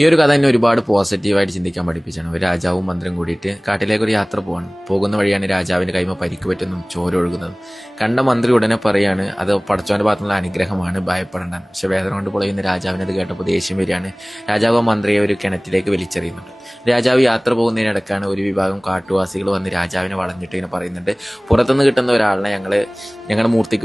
ഈ ഒരു കഥ തന്നെ ഒരുപാട് പോസിറ്റീവായിട്ട് ചിന്തിക്കാൻ പഠിപ്പിച്ചാണ്. ഒരു രാജാവും മന്ത്രം കൂടിയിട്ട് കാട്ടിലേക്ക് ഒരു യാത്ര പോവാണ്. പോകുന്ന വഴിയാണ് രാജാവിന്റെ കൈമ പരിക്ക് പറ്റുന്നതും ചോര ഒഴുകുന്നതും. കണ്ട മന്ത്രി ഉടനെ പറയാണ് അത് പടച്ചോന്റെ ഭാഗത്തുള്ള അനുഗ്രഹമാണ് ഭയപ്പെടേണ്ടത് പക്ഷെ വേദന കൊണ്ട് പൊളയുന്ന രാജാവിന് അത് കേട്ടപ്പോൾ ദേഷ്യം വരികയാണ്. രാജാവ് മന്ത്രിയെ ഒരു കിണറ്റിലേക്ക് വലിച്ചെറിയുന്നുണ്ട് രാജാവ് യാത്ര പോകുന്നതിനിടക്കാണ് ഒരു വിഭാഗം കാട്ടുവാസികൾ വന്ന് രാജാവിനെ വളഞ്ഞിട്ട് ഇങ്ങനെ പറയുന്നുണ്ട് പുറത്തുനിന്ന് കിട്ടുന്ന ഒരാളിനെ ഞങ്ങൾ ഞങ്ങളുടെ മൂർത്തിക്ക്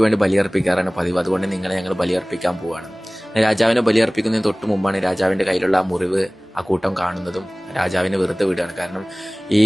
വേണ്ടി ബലിയർപ്പിക്കാറാണ് പതിവ്. അതുകൊണ്ട് നിങ്ങളെ ഞങ്ങൾ ബലിയർപ്പിക്കാൻ പോവാണ്. രാജാവിനെ ബലിയർപ്പിക്കുന്നതിന് തൊട്ട് മുമ്പാണ് രാജാവിന്റെ കയ്യിലുള്ള ആ മുറിവ് ആ കൂട്ടം കാണുന്നതും രാജാവിനെ വെറുതെ വിടുകയാണ് കാരണം ഈ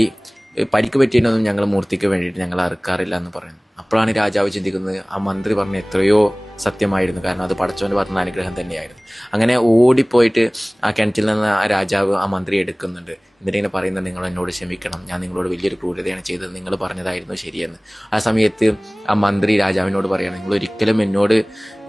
പരിക്ക് പറ്റിയതൊന്നും ഞങ്ങൾ മൂർത്തിക്ക് വേണ്ടിയിട്ട് ഞങ്ങൾ അറുക്കാറില്ല എന്ന് പറയുന്നു. അപ്പോഴാണ് രാജാവ് ചിന്തിക്കുന്നത് ആ മന്ത്രി പറഞ്ഞ എത്രയോ സത്യമായിരുന്നു. കാരണം അത് പടച്ചവന്റെ പറഞ്ഞ അനുഗ്രഹം തന്നെയായിരുന്നു. അങ്ങനെ ഓടിപ്പോയിട്ട് ആ കിണറ്റിൽ നിന്ന് ആ രാജാവ് ആ മന്ത്രി എടുക്കുന്നുണ്ട്. എന്നിട്ട് ഇങ്ങനെ പറയുന്നത് നിങ്ങൾ എന്നോട് ക്ഷമിക്കണം. ഞാൻ നിങ്ങളോട് വലിയൊരു ക്രൂരതയാണ് ചെയ്തത്. നിങ്ങൾ പറഞ്ഞതായിരുന്നു ശരിയെന്ന്. ആ സമയത്ത് ആ മന്ത്രി രാജാവിനോട് പറയണം നിങ്ങൾ ഒരിക്കലും എന്നോട്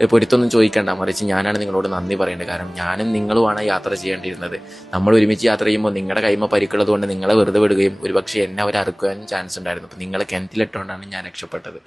പൊരുത്തൊന്നും ചോദിക്കേണ്ട. മറിച്ച് ഞാനാണ് നിങ്ങളോട് നന്ദി പറയേണ്ടത്. കാരണം ഞാനും നിങ്ങളുമാണ് യാത്ര ചെയ്യേണ്ടിയിരുന്നത്. നമ്മൾ ഒരുമിച്ച് യാത്ര ചെയ്യുമ്പോൾ നിങ്ങളുടെ കൈമ പരിക്കുള്ളത് കൊണ്ട് നിങ്ങളെ വെറുതെ വിടുകയും ഒരുപക്ഷെ എന്നെ അവർ അറുക്കുവാനും ചാൻസ് ഉണ്ടായിരുന്നു. അപ്പം നിങ്ങളെ കിണറ്റിലിട്ടുകൊണ്ടാണ് ഞാൻ രക്ഷപ്പെട്ടത്.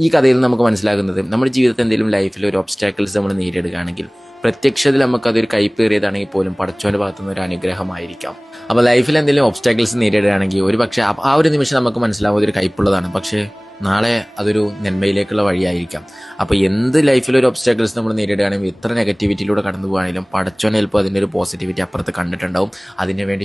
ഈ കഥയിൽ നമുക്ക് മനസ്സിലാകുന്നത് നമ്മുടെ ജീവിതത്തിൽ എന്തെങ്കിലും ലൈഫിൽ ഒരു ഒബ്സ്റ്റാക്കിൾസ് നമ്മൾ നേരിടുകയാണെങ്കിൽ പ്രത്യക്ഷത്തിൽ നമുക്ക് അതൊരു കൈപ്പേറിയതാണെങ്കിൽ പോലും പടച്ചോന്റെ ഭാഗത്തുനിന്ന് ഒരു അനുഗ്രഹമായിരിക്കാം. അപ്പോൾ ലൈഫിൽ എന്തെങ്കിലും ഒബ്സ്റ്റാക്കിൾസ് നേരിടുകയാണെങ്കിൽ ഒരു പക്ഷേ ആ- ഒരു നിമിഷം നമുക്ക് മനസ്സിലാവും അതൊരു കൈപ്പുള്ളതാണ്. പക്ഷേ നാളെ അതൊരു നന്മയിലേക്കുള്ള വഴിയായിരിക്കാം. അപ്പോൾ എന്ത് ലൈഫിൽ ഒരു ഒബ്സ്റ്റാക്കിൾസ് നമ്മൾ നേരിടുകയാണെങ്കിൽ എത്ര നെഗറ്റിവിറ്റിയിലൂടെ കടന്നു പോകുകയാണെങ്കിലും പടച്ചോനെ ചിലപ്പോൾ അതിന്റെ ഒരു പോസിറ്റിവിറ്റി അപ്പുറത്ത് കണ്ടിട്ടുണ്ടാവും. അതിനു വേണ്ടി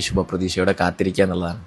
ശുഭപ്രതീക്ഷയോടെ കാത്തിരിക്കുക എന്നുള്ളതാണ്.